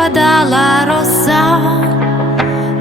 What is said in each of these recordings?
падала роса,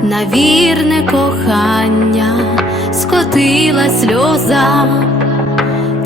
на вірне кохання. Скотила сльоза,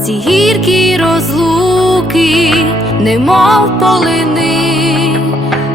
ці гіркі розлуки, немов полини,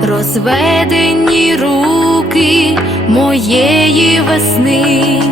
розведені руки моєї весни.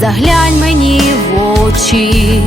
Заглянь мені в очі,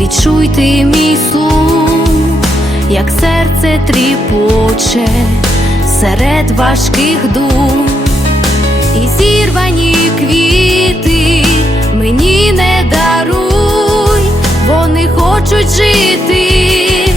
відчуй ти мій сум, як серце тріпоче серед важких дум, і зірвані квіти мені не даруй, вони хочуть жити,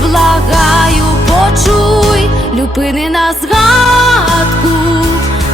благаю, почуй, люпини на згадку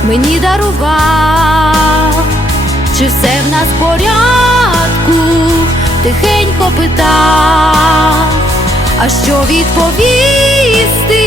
мені дарував. Чи все в нас в порядку? Тихенько питав, а що відповісти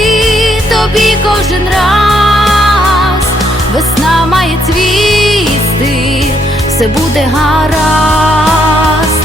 тобі кожен раз? Весна має цвісти, все буде гаразд,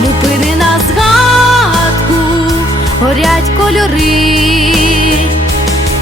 люпини на згадку, горять кольори,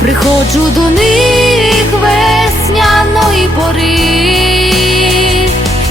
приходжу до них весняної пори,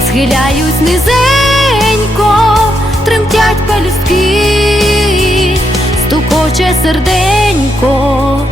схиляюсь стукоче серденько,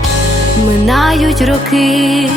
минають роки.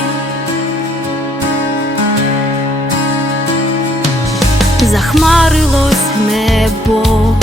Захмарилось небо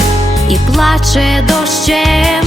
і плаче дощем,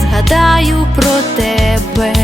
згадаю про тебе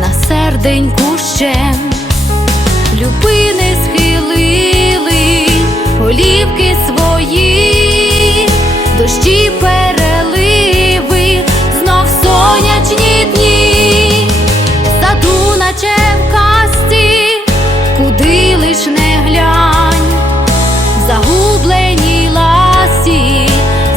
на серденьку щем. Люпини схилили голівки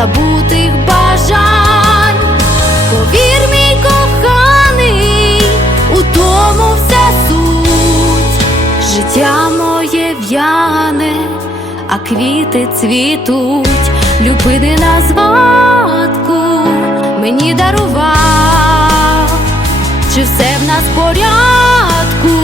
забутих бажань. Повір, мій коханий, у тому вся суть. Життя моє в'яне, а квіти цвітуть, люпини на згадку мені дарував, чи все в нас в порядку,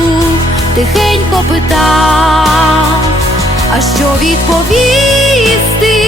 тихенько питав, а що відповісти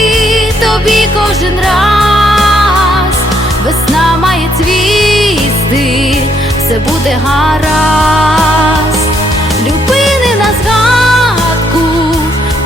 тобі кожен раз? Весна має цвісти, все буде гаразд. Люпини на згадку,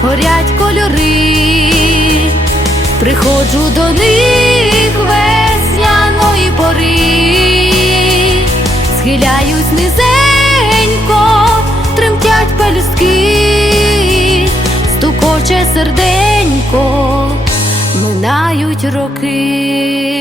горять кольори, приходжу до них весняної пори, схиляюсь низенько, тремтять пелюстки, стукоче серденько, минають роки.